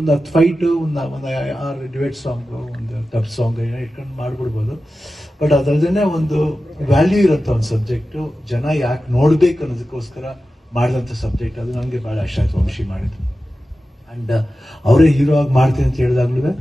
ಒಂದು ಹತ್ತು ಫೈಟು ಒಂದು ಒಂದು ಆರು ಡಿವೇಟ್ ಸಾಂಗ್ ಒಂದು ಟಫ್ ಸಾಂಗ್ ಇಟ್ಕೊಂಡು ಮಾಡ್ಬಿಡ್ಬೋದು. ಬಟ್ ಅದರದೇ ಒಂದು ವ್ಯಾಲ್ಯೂ ಇರುತ್ತೆ ಒಂದು ಸಬ್ಜೆಕ್ಟು ಜನ ಯಾಕೆ ನೋಡ್ಬೇಕು ಅನ್ನೋದಕ್ಕೋಸ್ಕರ ಮಾಡಿದಂಥ ಸಬ್ಜೆಕ್ಟ್ ಅದು ನನಗೆ ಭಾಳ ಇಷ್ಟ ಆಯಿತು ವಂಶಿ ಮಾಡಿದ್ದು ಆ್ಯಂಡ್ ಅವರೇ ಹೀರೋ ಆಗಿ ಮಾಡ್ತೀನಿ ಅಂತ ಹೇಳಿದಾಗ್ಲೂ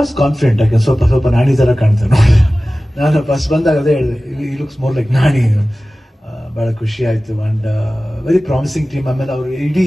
ಐ ಕಾನ್ಫಿಡೆಂಟ್ ಆಗಿ ಸ್ವಲ್ಪ ಸ್ವಲ್ಪ ನಾಣಿ ಥರ ಕಾಣ್ತಾರೆ ನೋಡಿ ನಾನು ಫಸ್ಟ್ ಬಂದಾಗ ಅದೇ ಹೇಳಿದೆ, ಈ ಲುಕ್ಸ್ ಮೋರ್ ಲೈಕ್ ನಾಣಿ. ಬಹಳ ಖುಷಿ ಆಯ್ತು. ಅಂಡ್ ವೆರಿ ಪ್ರಾಮಿಸಿಂಗ್ ಟೀಮ್ ಆಮೇಲೆ ಅವರು ಇಡೀ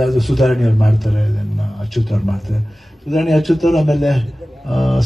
ಯಾವುದು ಸುಧಾರಣೆ ಅವ್ರು ಮಾಡ್ತಾರೆ ಅದನ್ನ ಅಚ್ಯುತ್ ಅವ್ರು ಮಾಡ್ತಾರೆ. ಸುಧಾರಣೆ, ಅಚ್ಯುತ್ ಅವರು ಆಮೇಲೆ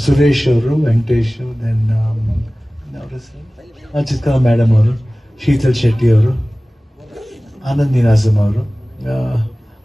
ಸುರೇಶ್ ಅವರು, ವೆಂಕಟೇಶ್ ದೆನ್ ಅವ್ರ ಹೆಸರು? ಮೇಡಮ್ ಅವರು, ಶೀತಲ್ ಶೆಟ್ಟಿ ಅವರು, ಆನಂದ್ ನಿರಾಜಮ್ ಅವರು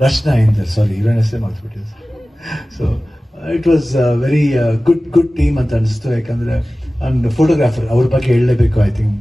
ರಚನಾ ಇಂದರ್ ಸಾರಿ ಇವನ್ ಹೆಸರೇ sir so it was very good good team ಅಂತ ಅನಿಸ್ತು ಯಾಕಂದ್ರೆ ಅಂಡ್ ಫೋಟೋಗ್ರಾಫರ್ ಅವ್ರ ಬಗ್ಗೆ ಹೇಳಲೇಬೇಕು ಐ ಥಿಂಕ್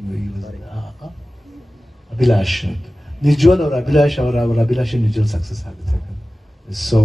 ಅಭಿಲಾಷ್ ಅಂತ ನಿಜವಾದ ಅವರ ಅಭಿಲಾಷ್, ಅವರ ಅವರ ಅಭಿಲಾಷ ನಿಜವಾದ ಸಕ್ಸಸ್ ಆಗುತ್ತೆ ಸೊ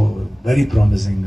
ವೆರಿ ಪ್ರಾಮಿಸಿಂಗ್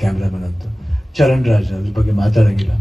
ಕ್ಯಾಮ್ರಾಮನ್ ಅಂತ. ಚರಣ್ ರಾಜ್ ಅದ್ರ ಬಗ್ಗೆ ಮಾತಾಡಂಗಿಲ್ಲ.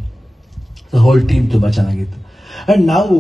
ಹೋಲ್ ಟೀಮ್ ತುಂಬ ಚೆನ್ನಾಗಿತ್ತು. ಆ್ಯಂಡ್ ನಾವು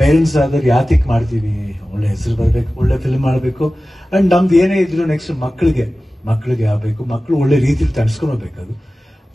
ಪೇರೆಂಟ್ಸ್ ಆದ್ರೆ ಯಾತಕ್ಕೆ ಮಾಡ್ತೀವಿ? ಒಳ್ಳೆ ಹೆಸರು ಬರಬೇಕು, ಒಳ್ಳೆ ಫಿಲ್ಮ್ ಮಾಡಬೇಕು. ಆ್ಯಂಡ್ ನಮ್ದು ಏನೇ ಇದ್ರು ನೆಕ್ಸ್ಟ್ ಮಕ್ಕಳಿಗೆ ಮಕ್ಕಳಿಗೆ ಆಗಬೇಕು ಮಕ್ಕಳು ಒಳ್ಳೆ ರೀತಿಲಿ ಅದು.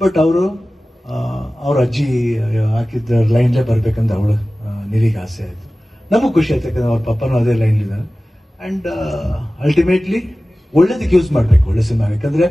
ಬಟ್ ಅವರು ಅವ್ರ ಅಜ್ಜಿ ಹಾಕಿದ್ದ ಲೈನ್ಲೇ ಬರಬೇಕಂತ ಅವಳು ನಿರಿಗೆ ಆಸೆ ಆಯ್ತು. ನಮಗೂ ಖುಷಿ ಆಯ್ತು ಯಾಕಂದ್ರೆ ಅವ್ರ ಪಪ್ಪನೂ ಅದೇ ಲೈನ್ ಇದ್ದಾರೆ. ಅಂಡ್ ಅಲ್ಟಿಮೇಟ್ಲಿ ಒಳ್ಳೇದಕ್ಕೆ ಯೂಸ್ ಮಾಡಬೇಕು, ಒಳ್ಳೆ ಸಿನಿಮಾ ಯಾಕಂದ್ರೆ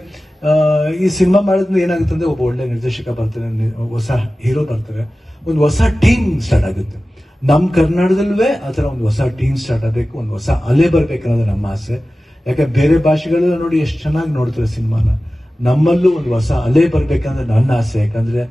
ಈ ಸಿನಿಮಾ ಮಾಡಿದ್ರೆ ಏನಾಗುತ್ತೆ ಅಂದ್ರೆ ಒಬ್ಬ ಒಳ್ಳೆ ನಿರ್ದೇಶಕ ಬರ್ತಾರೆ ಹೊಸ ಹೀರೋ ಬರ್ತಾರೆ. ಒಂದು ಹೊಸ ಟೀಮ್ ಸ್ಟಾರ್ಟ್ ಆಗುತ್ತೆ. ನಮ್ಮ ಕರ್ನಾಟಕದಲ್ಲೂ ಆ ಥರ ಒಂದು ಹೊಸ ಟೀಮ್ ಸ್ಟಾರ್ಟ್ ಆಗಬೇಕು, ಒಂದು ಹೊಸ ಅಲೆ ಬರ್ಬೇಕು ಅನ್ನೋದು ನಮ್ಮ ಆಸೆ. ಯಾಕಂದ್ರೆ ಬೇರೆ ಭಾಷೆಗಳೆಲ್ಲ ನೋಡಿ ಎಷ್ಟು ಚೆನ್ನಾಗಿ ನೋಡ್ತಾರೆ ಸಿನಿಮಾನ ನಮ್ಮಲ್ಲೂ ಒಂದು ಹೊಸ ಅಲೆ ಬರ್ಬೇಕಂದ್ರೆ ನನ್ನ ಆಸೆ. ಯಾಕಂದ್ರೆ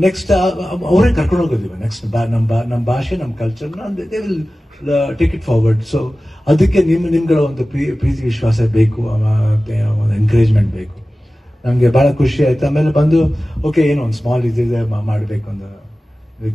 ನೆಕ್ಸ್ಟ್ ಅವರೇ ಕರ್ಕೊಂಡು ಹೋಗೋದಿವ ನೆಕ್ಸ್ಟ್ ನಮ್ಮ ನಮ್ಮ ಭಾಷೆ ನಮ್ಮ ಕಲ್ಚರ್ನ they will take it forward so ಅದಕ್ಕೆ ನಿಮ್ಮ ನಿಮ್ಗಳ ಒಂದು ಪ್ರೀ- ಪ್ರೀತಿ, ವಿಶ್ವಾಸ ಬೇಕು ಒಂದು ಎನ್ಕರೇಜ್ಮೆಂಟ್ ಬೇಕು. ನಮಗೆ ಭಾಳ ಖುಷಿ ಆಯ್ತು. ಆಮೇಲೆ ಬಂದು ಓಕೆ ಏನೋ ಒಂದು ಸ್ಮಾಲ್ ಇದಿದೆ ಮಾಡಬೇಕು ಅಂತ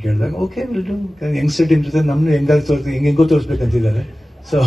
ಕೇಳಿದಾಗ ಓಕೆ ವಿಲ್ ಯಂಗ್ಸ್ಟರ್ ಟೀಮ್ ಜೊತೆ ನಮ್ಮನ್ನು ಹೆಂಗಾಗಿ ತೋರಿಸ್, ಹೆಂಗೆ, ಹೆಂಗೋ ತೋರಿಸ್ಬೇಕಂತಿದ್ದಾರೆ. ಸೊ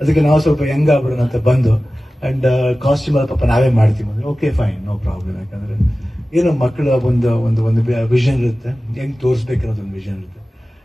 ಅದಕ್ಕೆ ನಾವು ಸ್ವಲ್ಪ ಯಂಗ್ ಆಗ್ಬಿಡೋಣ ಅಂತ ಬಂದು ಅಂಡ್ ಕಾಸ್ಟ್ಯೂಮ್ ಎಲ್ಲ ಪಾಪ ನಾವೇ ಮಾಡ್ತೀವಿ ಅಂದ್ರೆ ಓಕೆ ಫೈನ್ ನೋ ಪ್ರಾಬ್ಲಮ್ ಯಾಕಂದ್ರೆ ಏನೋ ಮಕ್ಕಳ ಒಂದು ಒಂದು ಒಂದು ವಿಷನ್ ಇರುತ್ತೆ. ಹೆಂಗ್ ತೋರಿಸ್ಬೇಕನ್ನೋದು ಒಂದು ವಿಷನ್ ಇರುತ್ತೆ.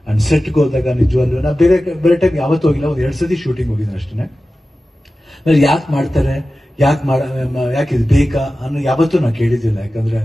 ಅಂಡ್ ಸೆಟ್ಗೆ ಹೋದಾಗ ನಿಜವಾಗ್ಲೂ, ನಾ ಬೇರೆ ಬೇರೆ ಟೈಮ್ ಯಾವತ್ತೂ ಹೋಗಿಲ್ಲ. ಒಂದು ಎರಡು ಸತಿ ಶೂಟಿಂಗ್ ಹೋಗಿದ್ದೀನಿ ಅಷ್ಟೇ ಯಾಕೆ ಮಾಡ್ತಾರೆ? ಯಾಕೆ ಮಾಡ ಯಾಕೆ ಇದು ಬೇಕಾ ಅನ್ನೋ ಯಾವತ್ತೂ ನಾವು ಕೇಳಿದ್ದಿಲ್ಲ. ಯಾಕಂದ್ರೆ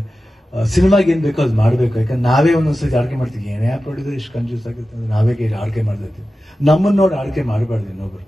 ಸಿನಿಮಾಗೆ ಏನು ಬೇಕೋ ಅದು ಮಾಡಬೇಕು. ಯಾಕಂದ್ರೆ ನಾವೇ ಒಂದೊಂದ್ಸತಿ ಆಡ್ಕೆ ಮಾಡ್ತೀವಿ. ಏನೇ ಪ್ರೊಡ್ಯೂಸರ್ ಇಷ್ಟು ಕನ್ಫ್ಯೂಸ್ ಆಗುತ್ತೆ ಅಂದ್ರೆ ನಾವೇ ಕೇಳಿ ಆಳ್ಕೆ ಮಾಡ್ತಿರ್ತೀವಿ. ನಮ್ಮನ್ನ ನೋಡಿ ಆಡ್ಕೆ ಮಾಡಬಾರ್ದು ಇನ್ನೊಬ್ರು.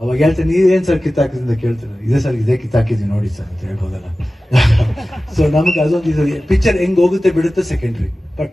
ಅವಾಗ ಹೇಳ್ತಾರೆ ನೀವೇನ್ ಸರ್ ಕಿತ್ತಾಕಿದ್ರಿ ಅಂತ ಕೇಳ್ತಾರೆ. ಇದೇ ಸರ್, ಇದೇ ಕಿತ್ತಾಕಿದ್ವಿ ನೋಡಿ ಸರ್, ಅಂತ ಹೇಳ್ಬೋದಲ್ಲ. ಸೊ ನಮಗೆ ಅದೊಂದು ಇದು ಪಿಕ್ಚರ್ ಹೆಂಗ್ ಹೋಗುತ್ತೆ ಬಿಡುತ್ತೆ ಸೆಕೆಂಡ್ರಿ ಬಟ್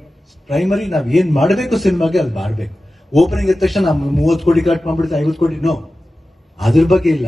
ಪ್ರೈಮರಿ ನಾವ್ ಏನ್ ಮಾಡಬೇಕು ಸಿನಿಮಾಗೆ ಅದು ಮಾಡಬೇಕು. ಓಪನಿಂಗ್ ಇದ್ದ ತಕ್ಷಣ ನಾವು ಮೂವತ್ತು ಕೋಟಿ ಕಟ್ ಮಾಡ್ಬಿಡುತ್ತೆ, ಐವತ್ತು ಕೋಟಿ ನೋ ಅದ್ರ ಬಗ್ಗೆ ಇಲ್ಲ.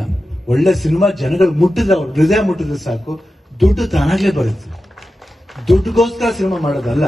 ಒಳ್ಳೆ ಸಿನಿಮಾ ಜನಗಳು ಮುಟ್ಟಿದ್ರೆ ಅವ್ರ ಹೃದಯ ಮುಟ್ಟಿದ್ರೆ ಸಾಕು, ದುಡ್ಡು ತಾನಾಗ್ಲೇ ಬರುತ್ತೆ. ದುಡ್ಡುಗೋಸ್ಕರ ಸಿನಿಮಾ ಮಾಡೋದಲ್ಲ.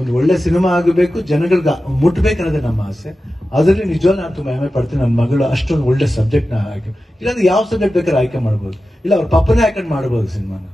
ಒಂದು ಒಳ್ಳೆ ಸಿನಿಮಾ ಆಗಬೇಕು, ಜನಗಳಿಗೆ ಮುಟ್ಬೇಕು ಅನ್ನೋದೇ ನಮ್ಮ ಆಸೆ. ಅದರಲ್ಲಿ ನಿಜವಾಗ್ಲೂ ನಾನು ತುಂಬಾ ಹೆಮ್ಮೆ ಪಡ್ತೀನಿ ನನ್ನ ಮಗಳು ಅಷ್ಟೊಂದು ಒಳ್ಳೆ ಸಬ್ಜೆಕ್ಟ್ನ ಆಯ್ಕೆ ಇಲ್ಲಾಂದ್ರೆ ಯಾವ ಸಬ್ಜೆಕ್ಟ್ ಬೇಕಾದ್ರೆ ಆಯ್ಕೆ ಮಾಡ್ಬೋದು. ಇಲ್ಲ, ಅವ್ರ ಪಪ್ಪನೇ ಹಾಕೊಂಡು ಮಾಡ್ಬೋದು ಸಿನಿಮಾನ.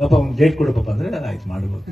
ಪಾಪ ಅವ್ನು ಡೇಟ್ ಕೊಡು ಪಾಪ ಅಂದ್ರೆ ನಾನು ಆಯ್ತು, ಮಾಡ್ಬೋದು.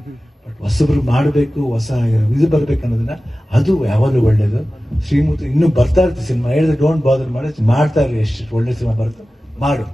ಬಟ್ ಹೊಸಬ್ರು ಮಾಡಬೇಕು, ಹೊಸ ಇದು ಬರ್ಬೇಕು ಅನ್ನೋದನ್ನ ಅದು ಯಾವಾಗಲೂ ಒಳ್ಳೇದು. ಶ್ರೀಮೂರ್ತಿ ಇನ್ನೂ ಬರ್ತಾ ಇರುತ್ತೆ ಸಿನಿಮಾ. ಹೇಳಿದ್ರೆ ಡೋಂಟ್ ಬಾದರ್ ಮಾಡಿ, ಮಾಡ್ತಾ ಇರಲಿ, ಎಷ್ಟು ಒಳ್ಳೆ ಸಿನಿಮಾ ಬರುತ್ತೆ ಮಾಡು.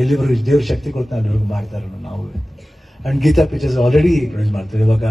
ಎಲ್ಲಿವರೆಗೂ ದೇವ್ರ ಶಕ್ತಿ ಕೊಡ್ತಾನೆ ಅಲ್ಲಿವರೆಗೂ ಮಾಡ್ತಾ ಇರೋಣ ನಾವು. And Geetha pictures already produce ಮಾಡ್ತಾರೆ. ಇವಾಗ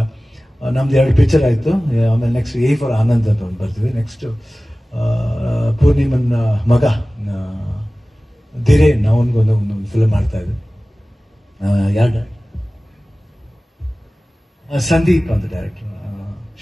ನಮ್ದು ಎರಡು ಪಿಕ್ಚರ್ ಆಯಿತು. ಆಮೇಲೆ ನೆಕ್ಸ್ಟ್ ಎ ಫಾರ್ ಆನಂದ್ ಅಂತ ಒಂದು ಬರ್ತೀವಿ. ನೆಕ್ಸ್ಟ್ ಪೂರ್ಣಿಮನ್ ಮಗ ಧೀರೇನ್ ಅವನಿಗೊಂದು ಒಂದು ಫಿಲ್ಮ್ ಮಾಡ್ತಾ ಇದ್ದೆ ಯಾರು ಸಂದೀಪ್ ಅಂತ ಡೈರೆಕ್ಟರ್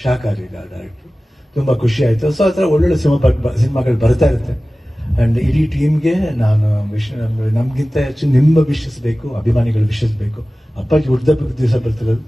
ಶಾಕಾರಿ ಡೈರೆಕ್ಟರ್ ತುಂಬಾ ಖುಷಿ ಆಯಿತು. ಸೊ ಆ ಥರ ಒಳ್ಳೊಳ್ಳೆ ಸಿನಿಮಾ ಸಿನಿಮಾಗಳು ಬರ್ತಾ ಇರುತ್ತೆ. ಅಂಡ್ ಇಡೀ ಟೀಮ್ಗೆ ನಾನು ವಿಶ್ ನಮ್ಗಿಂತ ಹೆಚ್ಚು ನಿಮ್ಮ ವಿಶಸ್ ಅಭಿಮಾನಿಗಳು ಅಭಿಮಾನಿಗಳ ವಿಶಸ್ ಬೇಕು ಅಪ್ಪಾಜಿ ಹುಟ್ಟಿದ ದಿವಸ ಬರ್ತಿರೋದು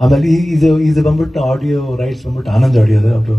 ಆಮೇಲೆ ಇದು ಇದು ಬಂದ್ಬಿಟ್ಟು ಆಡಿಯೋ ರೈಟ್ಸ್ ಬಂದ್ಬಿಟ್ಟು ಆನಂದ್ ಆಡಿಯೋದು ಅವರು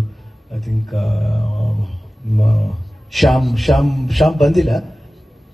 ಐ ಥಿಂಕ್ ಶ್ಯಾಮ್ ಶ್ಯಾಮ್ ಶ್ಯಾಮ್ ಬಂದಿಲ್ಲ.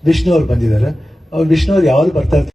ವಿಷ್ಣು ಅವ್ರು ಬಂದಿದ್ದಾರೆ. ಅವ್ರು ವಿಷ್ಣು ಅವ್ರು ಯಾವಾಗ ಬರ್ತಾ ಇರ್ತಾರೆ.